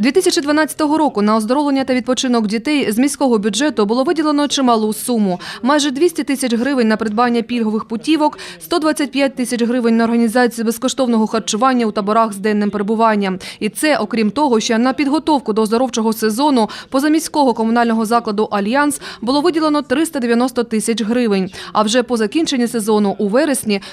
2012 року на оздоровлення та відпочинок дітей з міського бюджету було виділено чималу суму – майже 200 тисяч гривень на придбання пільгових путівок, 125 тисяч гривень на організацію безкоштовного харчування у таборах з денним перебуванням. І це, окрім того, що на підготовку до оздоровчого сезону позаміського комунального закладу «Альянс» було виділено 390 тисяч гривень. А вже по закінченні сезону у вересні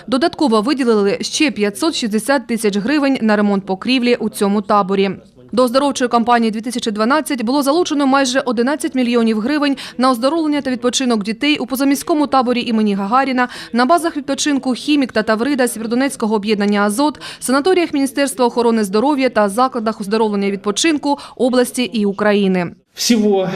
додатково виділили ще 560 тисяч гривень на ремонт покрівлі у цьому таборі. До оздоровчої кампанії 2012 було залучено майже 11 мільйонів гривень на оздоровлення та відпочинок дітей у позаміському таборі імені Гагаріна, на базах відпочинку «Хімік» та «Таврида» Сєвєродонецького об'єднання «Азот», санаторіях Міністерства охорони здоров'я та закладах оздоровлення і відпочинку області і України. Всего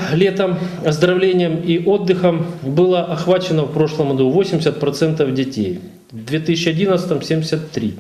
летом оздоровлением и отдыхом было охвачено в прошлом году 80% детей. В 2011 73%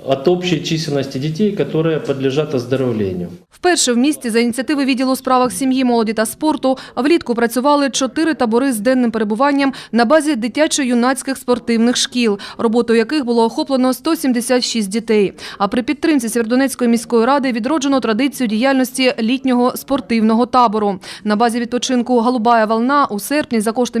от общей численности детей, которые подлежат оздоровлению. Вперше в місті за ініціативи відділу справах сім'ї, молоді та спорту влітку працювали чотири табори з денним перебуванням на базі дитячо-юнацьких спортивних шкіл, роботою яких було охоплено 176 дітей. А при підтримці Сєвєродонецької міської ради відроджено традицію діяльності літнього спортивного табору. На базі відпочинку «Голубая волна» у серпні за кошти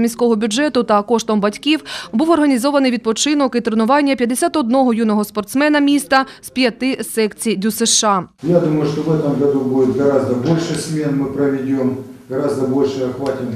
міського бюджету та коштом батьків був організований відпочинок і тренування 51 юного спортсмена міста з п'яти секцій ДЮСШ. Я думаю, что в этом году будет гораздо больше смен мы проведем, гораздо больше охватим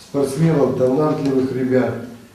спортсменов, талантливых ребят.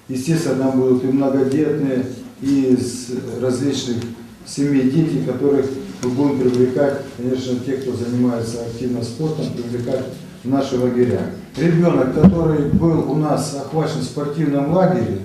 Естественно, там будут и многодетные, и из различных семей дети, которых мы будем привлекать, конечно, тех, кто занимается активно спортом, привлекать в наши лагеря. Ребенок, который был у нас охвачен в спортивном лагере,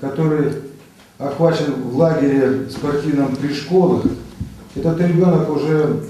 который охвачен в лагере спортивном при школах, этот ребенок уже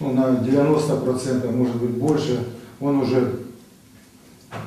ну, на 90%, может быть больше, он уже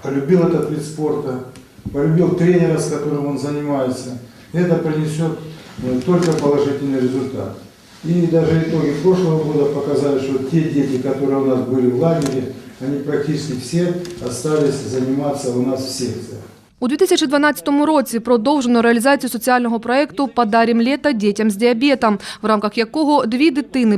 полюбил этот вид спорта, полюбил тренера, с которым он занимается. И это принесет э, только положительный результат. И даже итоги прошлого года показали, что те дети, которые у нас были в лагере, они практически все остались заниматься у нас в секциях. У 2012 році продовжено реалізацію соціального проєкту «Подарім літа дітям з діабетом», в рамках якого дві дитини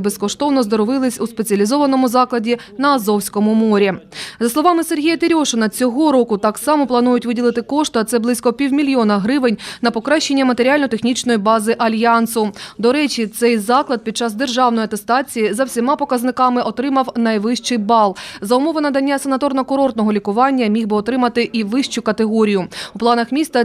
безкоштовно здоровились у спеціалізованому закладі на Азовському морі. За словами Сергія Терьошина, цього року так само планують виділити кошти, а це близько півмільйона гривень, на покращення матеріально-технічної бази Альянсу. До речі, цей заклад під час державної атестації за всіма показниками отримав найвищий бал. За умови надання санаторно-курортного лікування міг би отримати і вищу категорію. У планах міста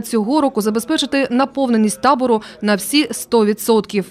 цього року забезпечити наповненість табору на всі 100%.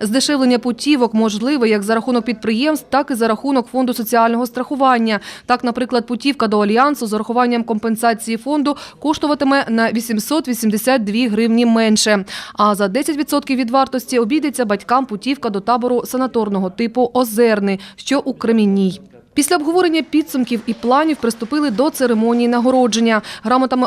Здешевлення путівок можливе як за рахунок підприємств, так і за рахунок фонду соціального страхування. Так, наприклад, путівка до Альянсу з урахуванням компенсації фонду коштуватиме на 882 гривні менше. А за 10% від вартості обійдеться батькам путівка до табору санаторного типу «Озерний», що у Кремінній. Після обговорення підсумків і планів приступили до церемонії нагородження. Грамотами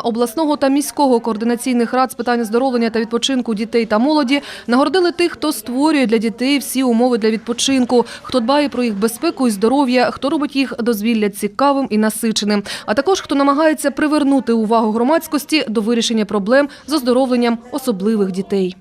обласного та міського координаційних рад з питань оздоровлення та відпочинку дітей та молоді нагородили тих, хто створює для дітей всі умови для відпочинку, хто дбає про їх безпеку і здоров'я, хто робить їх дозвілля цікавим і насиченим, а також хто намагається привернути увагу громадськості до вирішення проблем з оздоровленням особливих дітей.